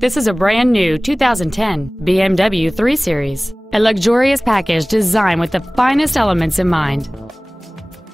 This is a brand new 2010 BMW 3 Series, a luxurious package designed with the finest elements in mind.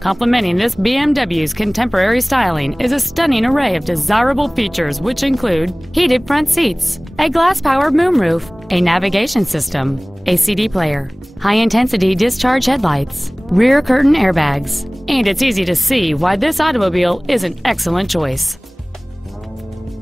Complementing this BMW's contemporary styling is a stunning array of desirable features which include heated front seats, a glass-powered moonroof, a navigation system, a CD player, high-intensity discharge headlights, rear curtain airbags, and it's easy to see why this automobile is an excellent choice.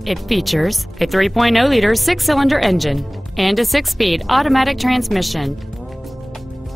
It features a 3.0-liter six-cylinder engine and a six-speed automatic transmission.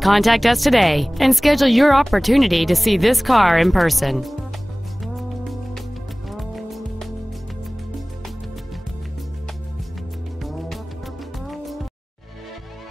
Contact us today and schedule your opportunity to see this car in person.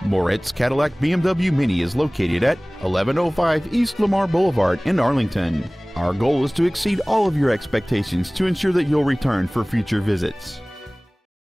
Moritz Cadillac BMW Mini is located at 1105 East Lamar Boulevard in Arlington. Our goal is to exceed all of your expectations to ensure that you'll return for future visits.